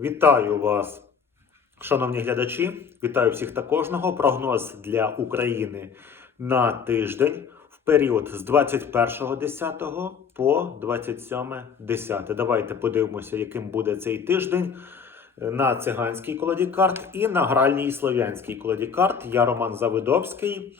Вітаю вас, шановні глядачі. Вітаю всіх та кожного. Прогноз для України на тиждень в період з 21.10 по 27.10. Давайте подивимося, яким буде цей тиждень на циганській колоді карт і на гральній слов'янській колоді карт. Я Роман Завидовський.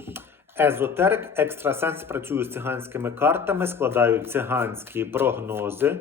Езотерик, екстрасенс працюю з циганськими картами, складаю циганські прогнози.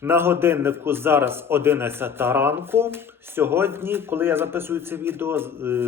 На годиннику зараз 11 ранку. Сьогодні, коли я записую це відео, е,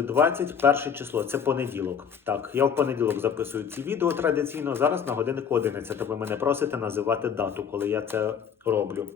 21 число, це понеділок. Так, я в понеділок записую ці відео традиційно. Зараз на годиннику 11. Ви мене просите називати дату, коли я це роблю.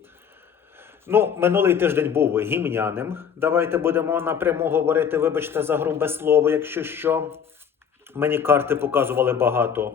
Ну, минулий тиждень був гімняним. Давайте будемо напряму говорити. Вибачте за грубе слово, якщо що. Мені карти показували багато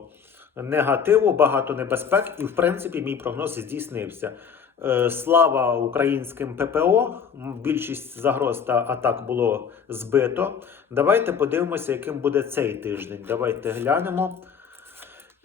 негативу, багато небезпек, і в принципі мій прогноз здійснився. Е, Слава українським ППО. Більшість загроз та атак було збито. Давайте подивимося, яким буде цей тиждень. Давайте глянемо.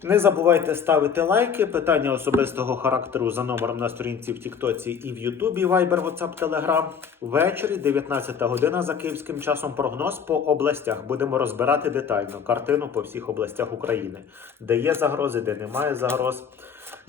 Не забувайте ставити лайки. Питання особистого характеру за номером на сторінці в Тіктоці і в Ютубі, Viber, WhatsApp, Telegram. Ввечері, 19 година за київським часом. Прогноз по областях. Будемо розбирати детально картину по всіх областях України, де є загрози, де немає загроз.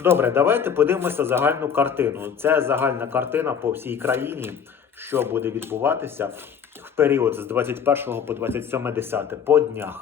Добре, давайте подивимося загальну картину. Це загальна картина по всій країні, що буде відбуватися в період з 21 по 27.10 по днях.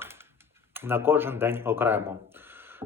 На кожен день окремо.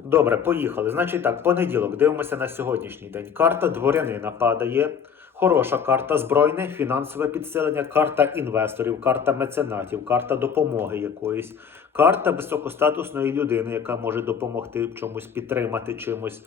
Добре, поїхали. Значить так, понеділок. Дивимося на сьогоднішній день. Карта дворянина падає. Хороша карта збройне, фінансове підсилення, карта інвесторів, карта меценатів, карта допомоги якоїсь, карта високостатусної людини, яка може допомогти чомусь підтримати чимось.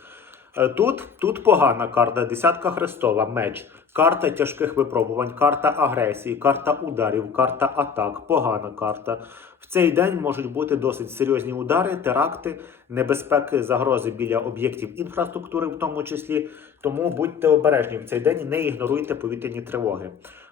Е, Тут, тут погана карта, десятка Христова, меч, карта тяжких випробувань, карта агресії, карта ударів, карта атак, погана карта. В цей день можуть бути досить серйозні удари, теракти, небезпеки, загрози біля об'єктів інфраструктури, в тому числі. Тому будьте обережні в цей день, не ігноруйте повітряні тривоги.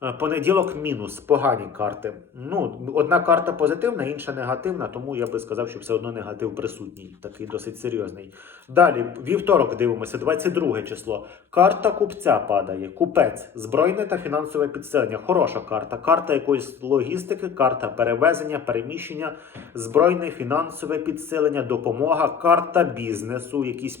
Е, Понеділок мінус, погані карти. Ну, одна карта позитивна, інша негативна, тому я би сказав, що все одно негатив присутній, такий досить серйозний. Далі, вівторок дивимося, 22 число. Карта купця падає. Купець, збройне та фінансове підсилення. Хороша карта. Карта якоїсь логістики, карта перевезення, переміщення, збройне, фінансове підсилення, допомога, карта бізнесу, якісь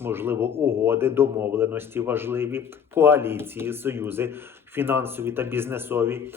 можливо угоди, домовленості важливі, коаліції, союзи фінансові та бізнесові.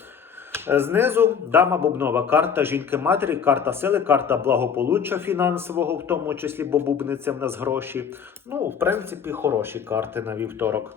Е, Знизу дама бубнова карта жінки-матері, карта сили, карта благополуччя фінансового, в тому числі, бо бубниця в нас гроші. Ну, в принципі, хороші карти на вівторок.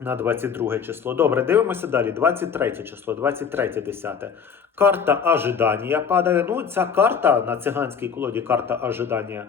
На 22 число. Добре, дивимося далі. 23 число, 23 10. Карта ожидання падає. Ну, ця карта на циганській колоді, карта ожидання,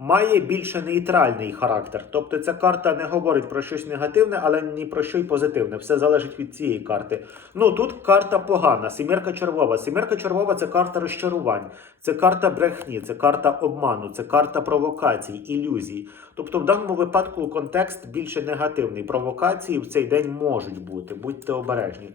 має більше нейтральний характер. Тобто ця карта не говорить про щось негативне, але ні про що й позитивне. Все залежить від цієї карти. Ну тут карта погана, сімірка червова. Сімірка червова це карта розчарувань, це карта брехні, це карта обману, це карта провокацій, ілюзій. Тобто, в даному випадку контекст більше негативний. Провокації в цей день можуть бути. Будьте обережні.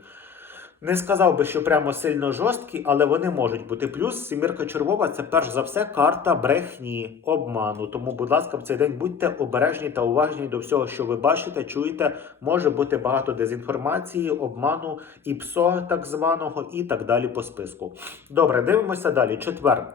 Не сказав би, що прямо сильно жорсткі, але вони можуть бути. Плюс сімірка червова це перш за все карта брехні, обману. Тому, будь ласка, в цей день будьте обережні та уважні до всього, що ви бачите, чуєте. Може бути багато дезінформації, обману і ПСО так званого, і так далі по списку. Добре, дивимося далі. Четвер,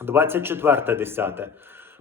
24.10.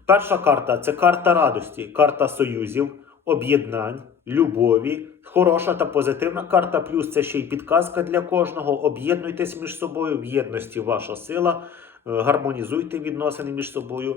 Перша карта це карта радості, карта союзів, об'єднань, любові. Хороша та позитивна карта. Плюс це ще й підказка для кожного. Об'єднуйтесь між собою. В єдності ваша сила. Е, Гармонізуйте відносини між собою.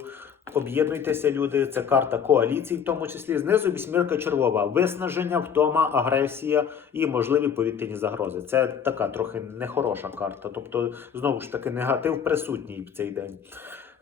Об'єднуйтеся, люди. Це карта коаліції, в тому числі. Знизу вісьмірка червова. Виснаження, втома, агресія і можливі повітряні загрози. Це така трохи нехороша карта. Тобто, знову ж таки, негатив присутній в цей день.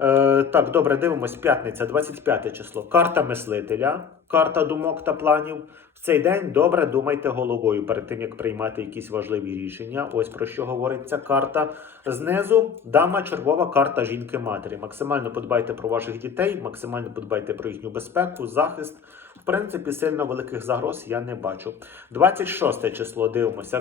Е, так, добре, дивимось. П'ятниця, 25 число. Карта мислителя, карта думок та планів. В цей день добре думайте головою перед тим, як приймати якісь важливі рішення. Ось про що говорить ця карта. Знизу дама червова карта жінки-матері. Максимально подбайте про ваших дітей, максимально подбайте про їхню безпеку, захист. В принципі, сильно великих загроз я не бачу. 26 число дивимося.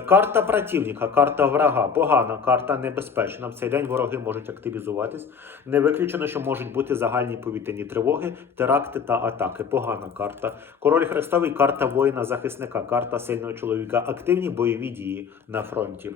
Карта противника, карта врага. Погана карта небезпечна. В цей день вороги можуть активізуватись. Не виключено, що можуть бути загальні повітряні тривоги, теракти та атаки. Погана карта. Король Хрестовий, карта воїна-захисника, карта сильного чоловіка. Активні бойові дії на фронті.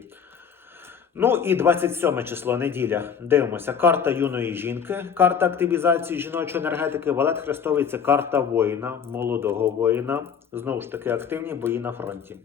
Ну і 27 число неділя. Дивимося. Карта юної жінки, карта активізації жіночої енергетики. Валет Хрестовий це карта воїна, молодого воїна. Знову ж таки, активні бої на фронті.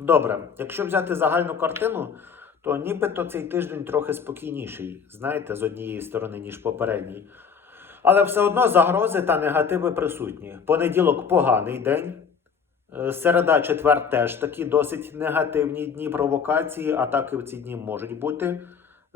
Добре, якщо взяти загальну картину, то нібито цей тиждень трохи спокійніший, знаєте, з однієї сторони, ніж попередній. Але все одно загрози та негативи присутні. Понеділок поганий день. Е, Середа, четвер теж такі досить негативні дні провокації, атаки в ці дні можуть бути.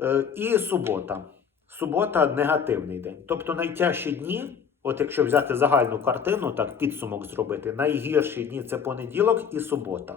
Е, І субота. Субота негативний день. Тобто найтяжчі дні, от якщо взяти загальну картину, так підсумок зробити, найгірші дні це понеділок і субота.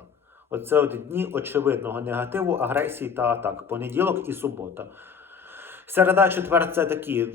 Оце от дні очевидного негативу, агресії та атак. Понеділок і субота. Середа, четвер це такі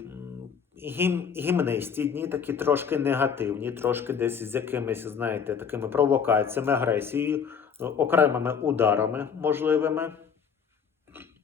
гім, гімнисті дні, такі трошки негативні, трошки десь з якимись, знаєте, такими провокаціями, агресією, е, окремими ударами можливими.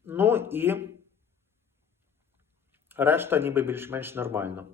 Ну і решта ніби більш-менш нормально.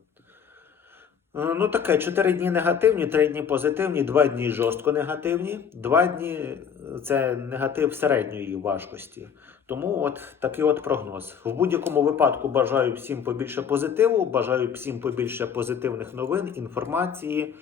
Е, Ну, таке, 4 дні негативні, 3 дні позитивні, 2 дні жорстко негативні, 2 дні е, це негатив середньої важкості. Тому от такий от прогноз. В будь-якому випадку бажаю всім побільше позитиву, бажаю всім побільше позитивних новин, інформації.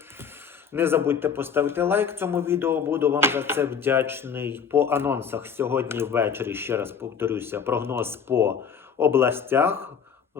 Не забудьте поставити лайк цьому відео, буду вам за це вдячний. По анонсах сьогодні ввечері, ще раз повторюся, прогноз по областях. Е,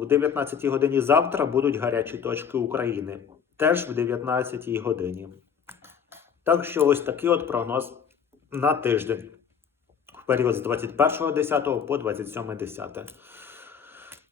В 19 годині завтра будуть гарячі точки України. Теж в 19 годині. Так що ось такий от прогноз на тиждень. В період з 21.10 по 27.10.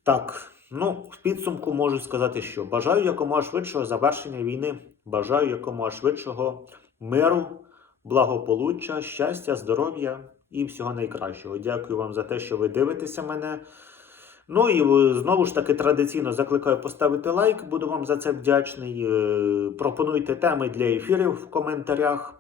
Так, ну, в підсумку можу сказати, що бажаю якомога швидшого завершення війни. Бажаю якомога швидшого миру, благополуччя, щастя, здоров'я і всього найкращого. Дякую вам за те, що ви дивитеся мене. Ну і е, знову ж таки традиційно закликаю поставити лайк, буду вам за це вдячний. Е, Пропонуйте теми для ефірів в коментарях,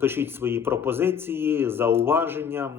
пишіть свої пропозиції, зауваження.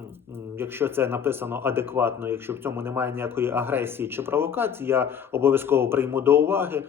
Якщо це написано адекватно, якщо в цьому немає ніякої агресії чи провокації, я обов'язково прийму до уваги.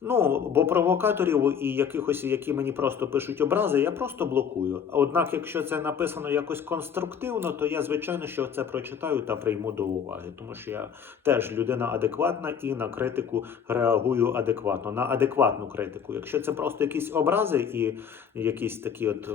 Ну, бо провокаторів і якихось, які мені просто пишуть образи, я просто блокую. Однак, якщо це написано якось конструктивно, то я звичайно що це прочитаю та прийму до уваги, тому що я теж людина адекватна і на критику реагую адекватно, на адекватну критику. Якщо це просто якісь образи і якісь такі от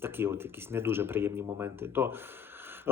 такі от якісь не дуже приємні моменти, то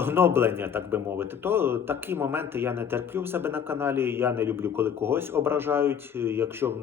гноблення, так би мовити, то такі моменти я не терплю в себе на каналі. Я не люблю, коли когось ображають. Якщо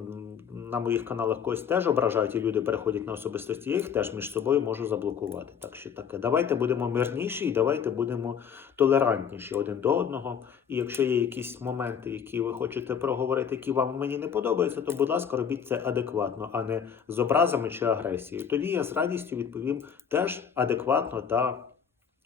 на моїх каналах когось теж ображають і люди переходять на особистості, я їх теж між собою можу заблокувати. Так що таке, давайте будемо мирніші і давайте будемо толерантніші один до одного. І якщо є якісь моменти, які ви хочете проговорити, які вам мені не подобаються, то будь ласка, робіть це адекватно, а не з образами чи агресією. Тоді я з радістю відповім теж адекватно та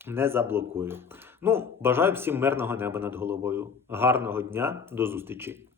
не заблокую. Ну, бажаю всім мирного неба над головою. Гарного дня, до зустрічі!